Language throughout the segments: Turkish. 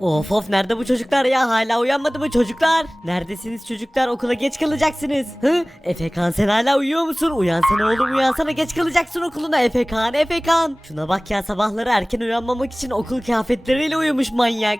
Of of nerede bu çocuklar ya hala uyanmadı mı çocuklar? Neredesiniz çocuklar okula geç kalacaksınız. Hı? Efekan sen hala uyuyor musun? Uyansana oğlum uyansana geç kalacaksın okuluna Efekan Efekan. Şuna bak ya sabahları erken uyanmamak için okul kıyafetleriyle uyumuş manyak.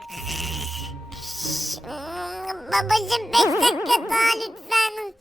Babacım 5 dakika daha lütfen.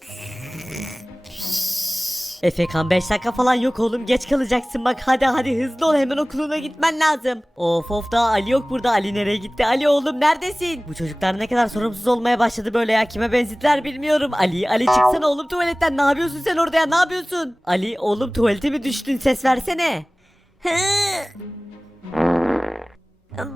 Efekan 5 dakika falan yok oğlum geç kalacaksın bak hadi hadi hızlı ol hemen okuluna gitmen lazım. Of of daha Ali yok burada Ali nereye gitti Ali oğlum neredesin? Bu çocuklar ne kadar sorumsuz olmaya başladı böyle ya kime benzittiler bilmiyorum. Ali Ali çıksana oğlum tuvaletten ne yapıyorsun sen orada ya ne yapıyorsun? Ali oğlum tuvalete mi düştün ses versene.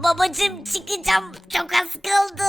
Babacım çıkacağım çok az kaldı.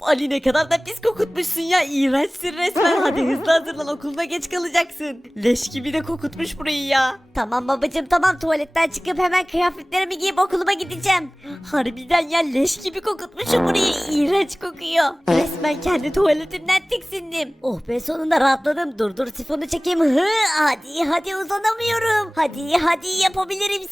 Ali ne kadar da pis kokutmuşsun ya iğrençsin resmen hadi hızlı hazırlan okuluna geç kalacaksın. Leş gibi de kokutmuş burayı ya. Tamam babacım tamam tuvaletten çıkıp hemen kıyafetlerimi giyip okuluma gideceğim. Harbiden ya leş gibi kokutmuşum burayı iğrenç kokuyor. Resmen kendi tuvaletimden tiksindim. Oh be sonunda rahatladım. Dur dur sifonu çekeyim. Hı, hadi hadi uzanamıyorum. Hadi hadi yapabilirim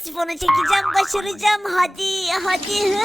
sifonu çekeceğim başaracağım. Hadi hadi hı.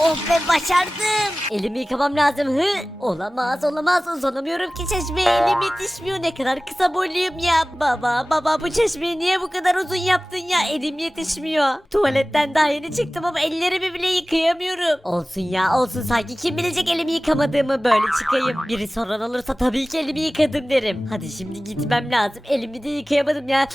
Oh be başardım. Elimi yıkamam lazım hı. Olamaz olamaz uzanamıyorum ki çeşmeye elim yetişmiyor ne kadar kısa boyluyum ya. Baba baba bu çeşmeyi niye bu kadar uzun yaptın ya elim yetişmiyor. Tuvaletten daha yeni çıktım ama ellerimi bile yıkayamıyorum. Olsun ya olsun sanki kim bilecek elimi yıkamadığımı böyle çıkayım. Biri soran olursa tabii ki elimi yıkadım derim. Hadi şimdi gitmem lazım elimi de yıkayamadım ya.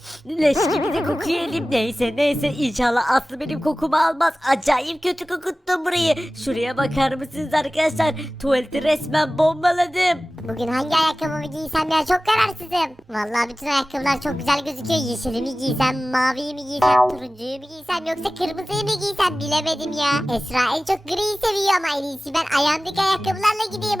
Leş gibi de kokuyor elim. Neyse neyse inşallah Aslı benim kokumu almaz. Acayip kötü kokuttum burayı. Şuraya bakar mısınız arkadaşlar? Tuvaleti resmen bombaladım. Bugün hangi ayakkabımı giysem ya çok kararsızım. Vallahi bütün ayakkabılar çok güzel gözüküyor. Yeşili mi giysem, maviyi mi giysem, turuncuyu mu giysem yoksa kırmızıyı mı giysem bilemedim ya. Esra en çok griyi seviyor ama en iyisi ben ayağımdaki ayakkabılarla gideyim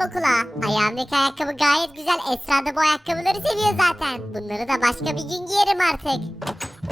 okula. Ayağımdaki ayakkabı gayet güzel. Esra da bu ayakkabıları seviyor zaten. Bunları da başka bir gün giyerim artık.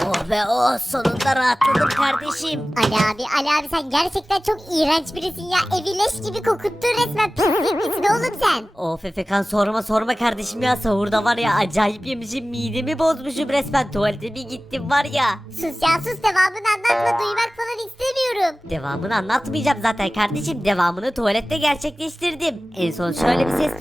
Oh be oh sonunda rahatladım kardeşim. Ali abi, Ali abi sen gerçekten çok iğrenç birisin ya. Evi leş gibi kokuttun resmen. Pislik misin oğlum sen? Of Efekan sorma sorma kardeşim ya sahurda var ya acayip yemişim midemi bozmuşum resmen tuvalete bir gittim var ya. Sus ya sus devamını anlatma. Duymak falan istemiyorum. Devamını anlatmayacağım zaten kardeşim devamını tuvalette gerçekleştirdim. En son şöyle bir ses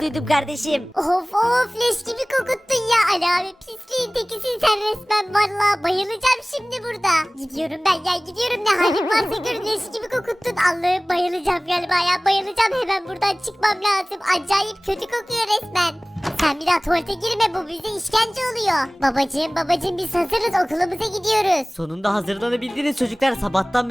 duydum kardeşim. Of of leş gibi kokuttun ya Ali abi pisliğin tekisin sen resmen valla bayılacağım şimdi burada. Gidiyorum ben ya gidiyorum ne halim varsa gör leş gibi kokuttun Allah'ım bayılacağım galiba ya bayılacağım hemen buradan çıkmam lazım acayip kötü kokuyor resmen. Sen bir daha tuvalete girme bu bize işkence oluyor. Babacığım babacığım biz hazırız okulumuza gidiyoruz. Sonunda hazırlanabildiniz çocuklar sabahtan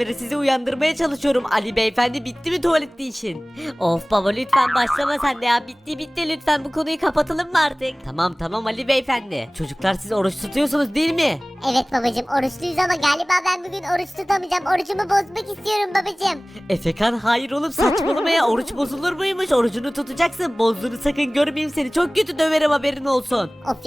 beri sizi uyandırmaya çalışıyorum. Ali beyefendi bitti mi tuvalette işin? Of baba lütfen başlama sen de ya bitti bitti lütfen bu konuyu kapatalım mı artık? Tamam tamam Ali beyefendi. Çocuklar siz oruç tutuyorsunuz değil mi? Evet babacığım oruçluyuz ama galiba ben bugün oruç tutamayacağım. Orucumu bozmak istiyorum babacığım. Efekan hayır oğlum saçmalama ya oruç bozulur muymuş orucunu tutacaksın bozduğunu sakın görmeyeyim seni çok kötü döverim haberin olsun. Of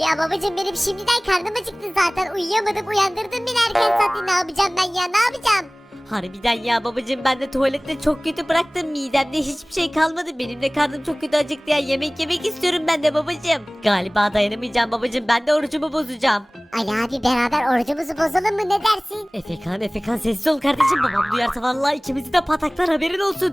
ya babacığım benim şimdiden karnım acıktı zaten. Uyuyamadım uyandırdın beni erken saatte ne yapacağım ben ya ne yapacağım? Harbiden ya babacığım ben de tuvalette çok kötü bıraktım midemde hiçbir şey kalmadı benim de karnım çok kötü acıktı ya yemek yemek istiyorum ben de babacığım. Galiba dayanamayacağım babacığım ben de orucumu bozacağım. Ali abi beraber orucumuzu bozalım mı ne dersin? Efekan Efekan sessiz ol kardeşim babam duyarsa vallahi ikimizi de pataklar haberin olsun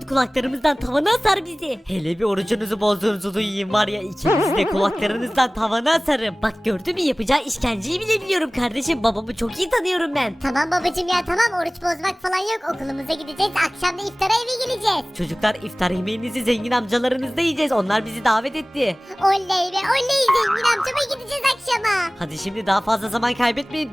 kulaklarımızdan tavana asar bizi. Hele bir orucunuzu bozduğunuzu duyayım var ya ikimizi de kulaklarınızdan tavana asarım. Bak gördün mü yapacağı işkenceyi bile biliyorum kardeşim babamı çok iyi tanıyorum ben. Tamam babacığım ya tamam oruç bozmak falan yok. Okulumuza gideceğiz akşam da iftara eve geleceğiz. Çocuklar iftar yemeğinizi zengin amcalarınızda yiyeceğiz onlar bizi davet etti. Oley be oley zengin amcama gideceğiz akşama. Hadi şimdi daha fazla zaman kaybetmeyin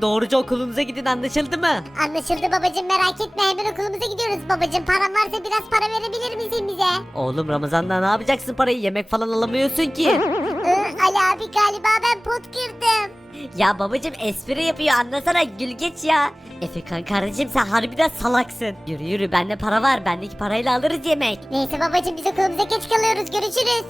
doğruca okulunuza gidin anlaşıldı mı? Anlaşıldı babacığım merak etme hemen okulumuza gidiyoruz babacığım. Param varsa biraz para verebilir misin bize? Oğlum Ramazan'da ne yapacaksın parayı yemek falan alamıyorsun ki. Ee, Ali abi galiba ben pot kırdım. Ya babacım espri yapıyor anlasana gül geç ya. Efekan kardeşim sen harbiden salaksın. Yürü yürü bende para var bendeki parayla alırız yemek. Neyse babacığım biz okulumuza geç kalıyoruz görüşürüz.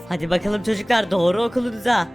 Hadi bakalım çocuklar doğru okulunuza.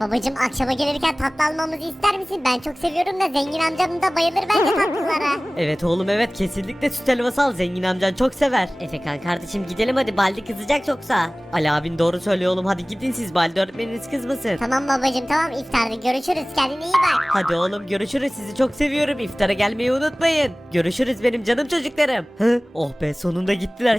Babacım akşama gelirken tatlı almamızı ister misin? Ben çok seviyorum da zengin amcam da bayılır bence tatlılara. Evet oğlum evet kesinlikle süt helvası al zengin amcan çok sever. Efekan kardeşim gidelim hadi Baldi kızacak yoksa. Ali abin doğru söylüyor oğlum hadi gidin siz Baldi öğretmeniniz kızmasın. tamam babacım tamam iftarda görüşürüz kendine iyi bak. Hadi oğlum görüşürüz sizi çok seviyorum iftara gelmeyi unutmayın. Görüşürüz benim canım çocuklarım. Hı? Oh be sonunda gittiler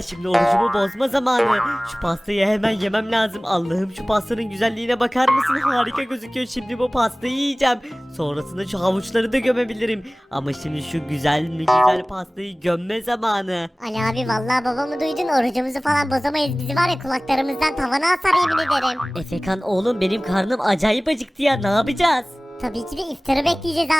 şimdi orucumu bozma zamanı. Şu pastayı hemen yemem lazım. Allah'ım şu pastanın güzelliğine bakar mısın? Harika gözüküyor şimdi bu pastayı yiyeceğim. Sonrasında şu havuçları da gömebilirim. Ama şimdi şu güzel mi güzel pastayı gömme zamanı. Ali abi vallahi babamı duydun orucumuzu falan bozamayız bizi var ya kulaklarımızdan tavana asar yemin ederim. Efekan oğlum benim karnım acayip acıktı ya ne yapacağız? Tabii ki de iftarı bekleyeceğiz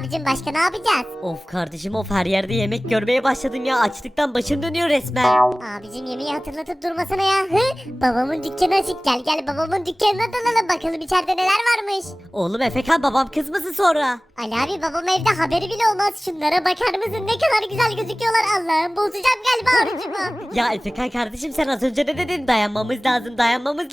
abicim başka ne yapacağız? Of kardeşim of her yerde yemek görmeye başladım ya açlıktan başım dönüyor resmen. Abicim yemeği hatırlatıp durmasana ya. Hı? Babamın dükkanı açık gel gel babamın dükkanına dalalım bakalım içeride neler varmış. Oğlum Efekan babam kızmasın sonra. Ali abi babam evde haberi bile olmaz. Şunlara bakar mısın ne kadar güzel gözüküyorlar Allah'ım bozacağım galiba orucumu. Ya Efekan kardeşim sen az önce ne dedin? Dayanmamız lazım, dayanmamız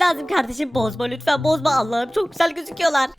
lazım kardeşim. Bozma lütfen bozma. Allah'ım çok güzel gözüküyorlar.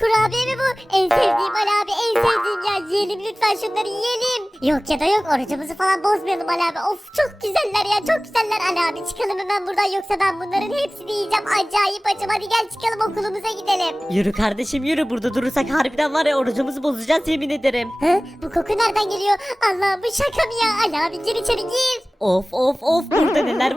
Kurabiye mi bu? En sevdiğim Ali abi en sevdiğim ya. Yiyelim lütfen şunları yiyelim. Yok ya da yok orucumuzu falan bozmayalım Ali abi. Of çok güzeller ya çok güzeller Ali abi. Çıkalım hemen buradan yoksa ben bunların hepsini yiyeceğim. Acayip acım hadi gel çıkalım okulumuza gidelim. Yürü kardeşim yürü. Burada durursak harbiden var ya orucumuzu bozacağız yemin ederim. Hı? Bu koku nereden geliyor? Allah'ım bu şaka mı ya? Ali abi gir içeri gir. Of of of burada neler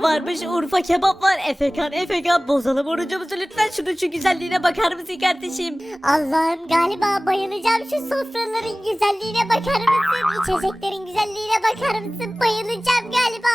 varmış. Urfa kebap var. Efekan Efekan bozalım orucumuzu lütfen. Şunun şu güzelliğine bakar mısın kardeşim? Allah'ım galiba bayılacağım şu sofraların güzelliğine bakar mısın? İçeceklerin güzelliğine bakar mısın? Bayılacağım galiba.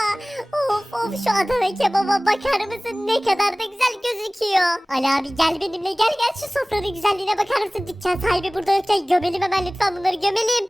Of of şu Adana kebaba bakar mısın? Ne kadar da güzel gözüküyor. Ali abi gel benimle gel gel şu sofranın güzelliğine bakar mısın? Dükkan sahibi burada yokken gömelim hemen lütfen bunları gömelim.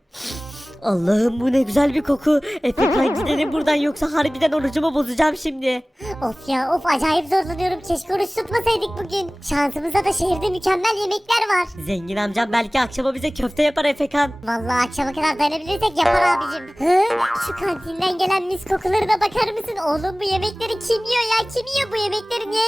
Allah'ım bu ne güzel bir koku. Efekan gidelim buradan yoksa harbiden orucumu bozacağım şimdi. Of ya of acayip zorlanıyorum. Keşke oruç tutmasaydık bugün. Şansımıza da şehirde mükemmel yemekler var. Zengin amcam belki akşama bize köfte yapar Efekan. Vallahi akşama kadar dayanabilirsek yapar abicim. Hı? Şu kantinden gelen mis kokularına bakar mısın? Oğlum bu yemekleri kim yiyor ya? Kim yiyor bu yemekleri? Niye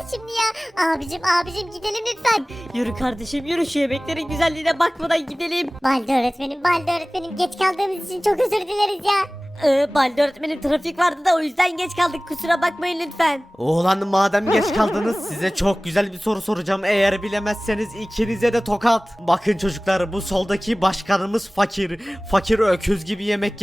yaptılar şimdi ya? Abicim abicim gidelim lütfen. Yürü kardeşim yürü şu yemeklerin güzelliğine bakmadan gidelim. Balde öğretmenim, Balde öğretmenim geç kaldığımız için çok özür dileriz ya. Ee, Baldi öğretmenim trafik vardı da o yüzden geç kaldık kusura bakmayın lütfen. Oğlan madem geç kaldınız size çok güzel bir soru soracağım. Eğer bilemezseniz ikinize de tokat. Bakın çocuklar bu soldaki başkanımız fakir. Fakir öküz gibi yemek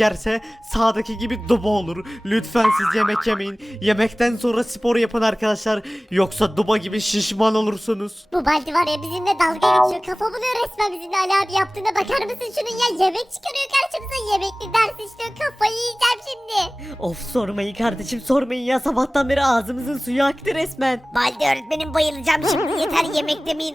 yerse sağdaki gibi duba olur. Lütfen siz yemek yemeyin. Yemekten sonra spor yapın arkadaşlar. Yoksa duba gibi şişman olursunuz. Bu Baldi var ya bizimle dalga geçiyor. Kafa buluyor resmen bizimle Ali abi yaptığına bakar mısın şunun ya? Yemek çıkarıyor karşımıza. Yemekli ders işliyor. Kafayı yiyeceğim şimdi. Of sormayın kardeşim sormayın ya sabahtan beri ağzımızın suyu aktı resmen. Balde öğretmenim bayılacağım şimdi yeter yemek demeyin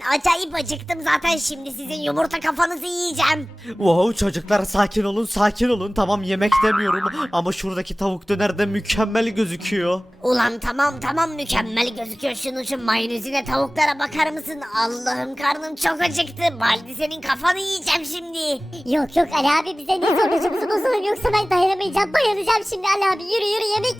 acayip acıktım zaten şimdi sizin yumurta kafanızı yiyeceğim. Wow çocuklar sakin olun sakin olun. Tamam yemek demiyorum ama şuradaki tavuk döner de mükemmel gözüküyor. Ulan tamam tamam mükemmel gözüküyor şunun şu mayonezine tavuklara bakar mısın? Allah'ım karnım çok acıktı Baldi senin kafanı yiyeceğim şimdi. Yok yok Ali abi bize ne sorucumuzu bozalım yoksa ben dayanamayacağım bayılacağım şimdi Ali abi yürü yürü yemek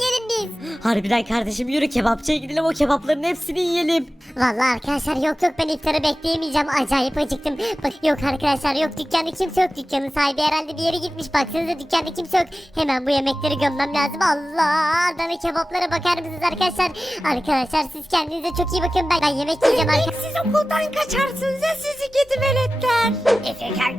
yiyelim biz. Harbiden kardeşim yürü kebapçıya gidelim o kebapların hepsini yiyelim. Vallahi arkadaşlar yok yok ben iftarı bekleyemeyeceğim acayip acıktım. Bak yok arkadaşlar yok dükkanda kimse yok dükkanın sahibi herhalde bir yere gitmiş baksanıza dükkanda kimse yok. Hemen bu yemekleri gömmem lazım Allah Adana kebaplara bakar mısınız arkadaşlar? Arkadaşlar siz kendinize çok iyi bakın ben, ben yemek yiyeceğim arkadaşlar. Siz okuldan kaçarsınız ya sizi gidi veletler. Efekan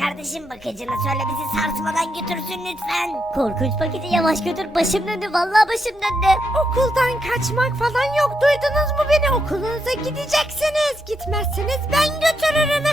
kardeşim bakıcına söyle bizi sarsmadan götürsün lütfen. Korkunç paketi yavaş götür başım döndü vallahi başım döndü. Okuldan kaçmak falan yok duydunuz mu beni okulunuza gideceksiniz. Gitmezseniz ben götürürüm.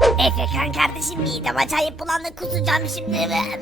Efekan kardeşim midem acayip bulandı kusacağım şimdi.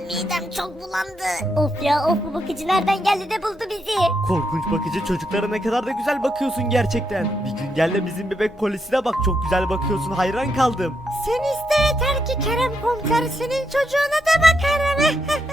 Midem çok bulandı. Of ya of bu bakıcı nereden geldi de buldu bizi. Korkunç bakıcı çocuklara ne kadar da güzel bakıyorsun gerçekten. Bir gün gel de bizim bebek polisine bak çok güzel bakıyorsun hayran kaldım. Sen iste yeter ki Kerem komiser senin çocuğuna da bakarım.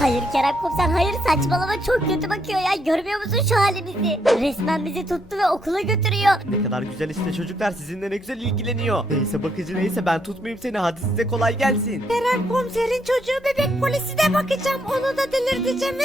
Hayır Kerem komiser hayır saçmalama çok kötü bakıyor ya görmüyor musun şu halimizi? Resmen bizi tuttu ve okula götürüyor. Ne kadar güzel işte çocuklar sizinle ne güzel ilgileniyor. Neyse bakıcı neyse ben tutmayayım seni hadi size kolay gelsin. Kerem komiserin çocuğu bebek polisi de bakacağım onu da delirteceğim.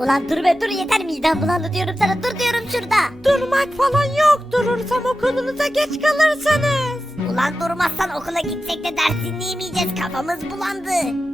Ulan dur be dur yeter midem bulandı diyorum sana dur diyorum şurada. Durmak falan yok. Durursam okulunuza geç kalırsınız. Ulan durmazsan okula gitsek de ders dinleyemeyeceğiz kafamız bulandı.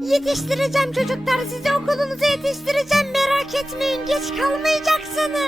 Yetiştireceğim çocuklar sizi okulunuza yetiştireceğim merak etmeyin geç kalmayacaksınız.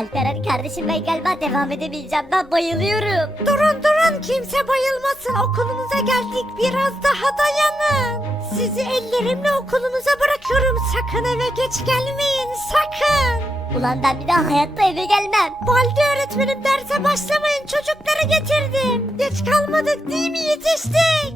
Alperen kardeşim ben galiba devam edemeyeceğim ben bayılıyorum. Durun durun kimse bayılmasın okulunuza geldik biraz daha dayanın. Sizi ellerimle okulunuza bırakıyorum sakın eve geç gelmeyin sakın. Ulan ben bir daha hayatta eve gelmem. Baldi öğretmenim derse başlamayın çocukları getirdim. Geç kalmadık değil mi yetiştik?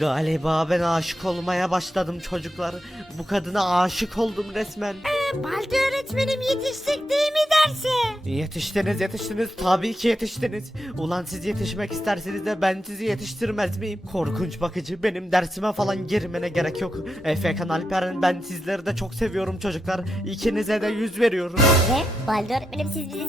Galiba ben aşık olmaya başladım çocuklar. Bu kadına aşık oldum resmen. Baldi öğretmenim yetiştik değil mi derse? Yetiştiniz yetiştiniz tabii ki yetiştiniz. Ulan siz yetişmek isterseniz de ben sizi yetiştirmez miyim? Korkunç bakıcı benim dersime falan girmene gerek yok. Efekan Alperen ben sizleri de çok seviyorum çocuklar. İkinize de yüz veriyorum. Ne? Baldi öğretmenim siz bizi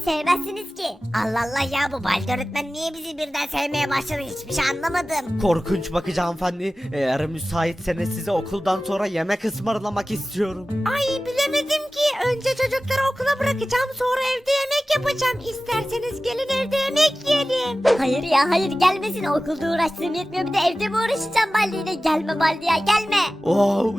sevmezsiniz ki. Allah Allah ya bu Baldi öğretmen niye bizi birden sevmeye başladı hiçbir şey anlamadım. Korkunç bakıcı hanımefendi eğer müsaitseniz size okuldan sonra yemek ısmarlamak istiyorum. Ay bilemedim ki. Önce çocukları okula bırakacağım sonra evde yemek yapacağım. İsterseniz gelin evde yemek yiyelim. Hayır ya hayır gelmesin okulda uğraştığım yetmiyor bir de evde mi uğraşacağım Baldi gelme Baldi ya gelme. Oo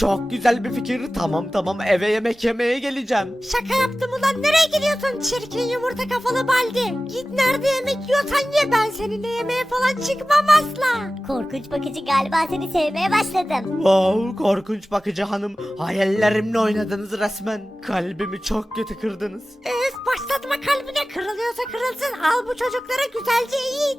çok güzel bir fikir. Tamam tamam eve yemek yemeye geleceğim. Şaka yaptım ulan nereye gidiyorsun çirkin yumurta kafalı baldi. Git nerede yemek yiyorsan ye ben seninle yemeğe falan çıkmam asla. Korkunç bakıcı galiba seni sevmeye başladım. Wow korkunç bakıcı hanım. Hayallerimle oynadınız resmen. Kalbimi çok kötü kırdınız. Öf başlatma kalbine kırılıyorsa kırılsın al bu çocuklara güzelce eğit.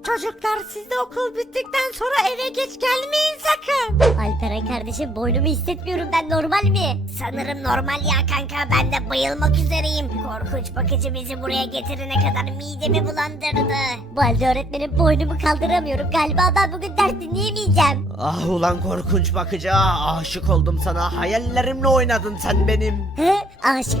Çocuklar siz de okul bittikten sonra eve geç gelmeyin sakın. Alperen kardeşim boynumu hissetmiyorum ben normal mi? Sanırım normal ya kanka ben de bayılmak üzereyim. Korkunç bakıcı bizi buraya getirene kadar midemi bulandırdı. Baldi öğretmenim boynumu kaldıramıyorum galiba ben bugün ders dinleyemeyeceğim. Ah ulan korkunç bakıcı ah, aşık oldum sana. Hayallerimle oynadın sen benim. Hı? Aşık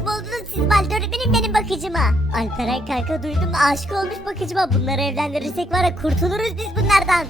oldunuz siz Baldi öğretmenim benim bakıcıma? Alperen kanka duydum aşık olmuş bakıcıma bunları evlendirirsek var ya kurtuluruz biz bunlardan.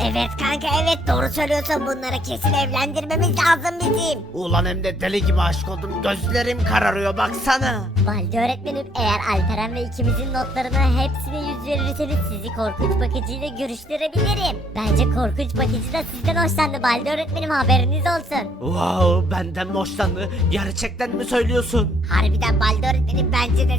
Evet kanka evet doğru söylüyorsun bunları kesin evlendirmemiz lazım bizim. Ulan hem de deli gibi aşık oldum. Gözlerim kararıyor baksana. Baldi öğretmenim eğer Alperen ve ikimizin notlarına hepsine yüz verirseniz sizi korkunç bakıcıyla görüştürebilirim. Bence korkunç bakıcı da sizden hoşlandı Baldi öğretmenim haberiniz olsun. Wow benden mi hoşlandı? Gerçekten mi söylüyorsun? Harbiden Baldi öğretmenim bence de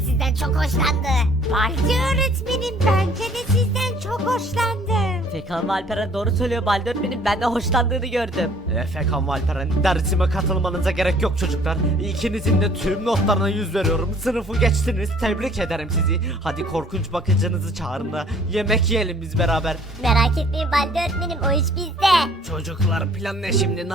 sizden çok hoşlandı. Baldi öğretmenim bence de sizden çok hoşlandı. Fekan ve Alperen doğru söylüyor Baldi öğretmenim ben de hoşlandığını gördüm. Efekan Valperen dersime katılmanıza gerek yok çocuklar. İkinizin de tüm notlarına yüz veriyorum. Sınıfı geçtiniz. Tebrik ederim sizi. Hadi korkunç bakıcınızı çağırın da yemek yiyelim biz beraber. Merak etmeyin Baldi öğretmenim o iş bizde. Çocuklar plan ne şimdi ne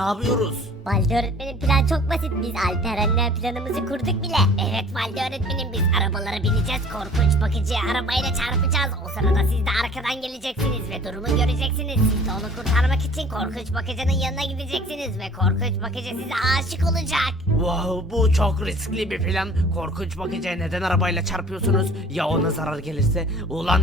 yapıyoruz? Baldi öğretmenim plan çok basit. Biz Alperen'le planımızı kurduk bile. Evet Baldi öğretmenim biz arabalara bineceğiz. Korkunç bakıcı arabayla çarpacağız. O sırada siz de arkadan geleceksiniz ve durumu göreceksiniz. Siz de onu kurtarmak için korkunç bakıcının yanına gideceksiniz. Ve korkunç bakıcı size aşık olacak. Wow bu çok riskli bir plan. Korkunç bakıcıya neden arabayla çarpıyorsunuz? Ya ona zarar gelirse? Ulan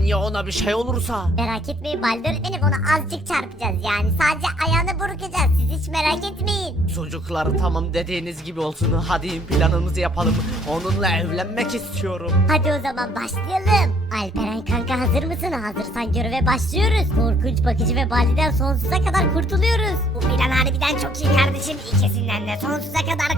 ya ona bir şey olursa? Merak etmeyin Baldi öğretmenim onu azıcık çarpacağız. Yani sadece ayağını burkacağız. Siz hiç merak etmeyin. Çocuklar tamam dediğiniz gibi olsun. Hadi planımızı yapalım. Onunla evlenmek istiyorum. Hadi o zaman başlayalım. Alperen kanka hazır mısın? Hazırsan göreve başlıyoruz. Korkunç bakıcı ve Baldi'den sonsuza kadar kurtuluyoruz. Bu plan harbiden çok iyi kardeşim. İkisinden de sonsuza kadar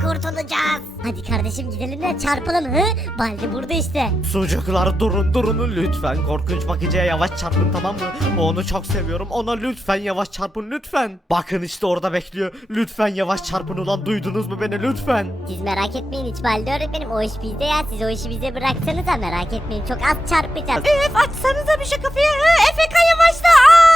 kurtulacağız. Hadi kardeşim gidelim de çarpalım. Hı? Baldi burada işte. Çocuklar durun durun lütfen. Korkunç bakıcıya yavaş çarpın tamam mı? Onu çok seviyorum. Ona lütfen yavaş çarpın lütfen. Bakın işte orada bekliyor. Lütfen yavaş çarpın ulan duydunuz mu beni lütfen. Siz merak etmeyin hiç Baldi öğretmenim o iş bizde ya. Siz o işi bize bıraksanıza merak etmeyin. Çok az çarpacağız. Öf açsanıza bir şey kapıyı. Hı, Efe yavaşla. Aa!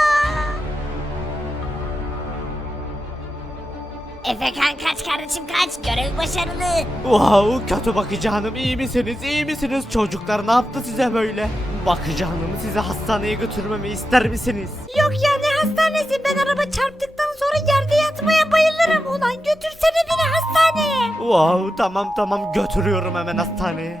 Efekan kaç kardeşim kaç. Görev başarılı. Wow kötü bakıcı hanım iyi misiniz iyi misiniz? Çocuklar ne yaptı size böyle? Bakıcı hanımı size hastaneye götürmemi ister misiniz? Yok ya ne hastanesi ben araba çarptıktan sonra yerde yatmaya bayılırım. Ulan götürsene beni hastaneye. Wow tamam tamam götürüyorum hemen hastaneye.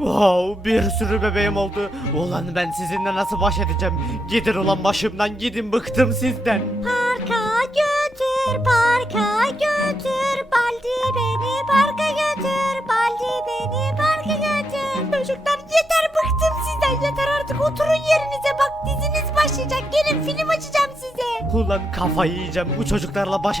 Wow bir sürü bebeğim oldu. Ulan ben sizinle nasıl baş edeceğim? Gidin ulan başımdan gidin bıktım sizden. Parka götür, parka götür. Baldi beni parka götür. Baldi beni parka götür. Çocuklar yeter bıktım sizden. Yeter artık oturun yerinize. Bak diziniz başlayacak. Gelin film açacağım size. Ulan kafayı yiyeceğim bu çocuklarla baş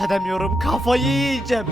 edemiyorum kafayı yiyeceğim.